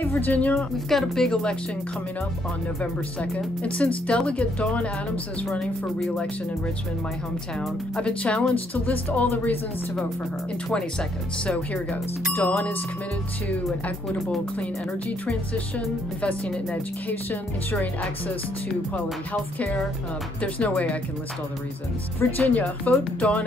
Hey Virginia, we've got a big election coming up on November 2nd. And since Delegate Dawn Adams is running for re-election in Richmond, my hometown, I've been challenged to list all the reasons to vote for her in 20 seconds. So here goes. Dawn is committed to an equitable clean energy transition, investing in education, ensuring access to quality health care. Uh, there's no way I can list all the reasons. Virginia, vote Dawn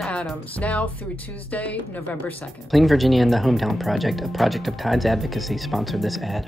Adams now through Tuesday, November 2nd. Clean Virginia and the Hometown Project, a project of Tides Advocacy, sponsored this ad.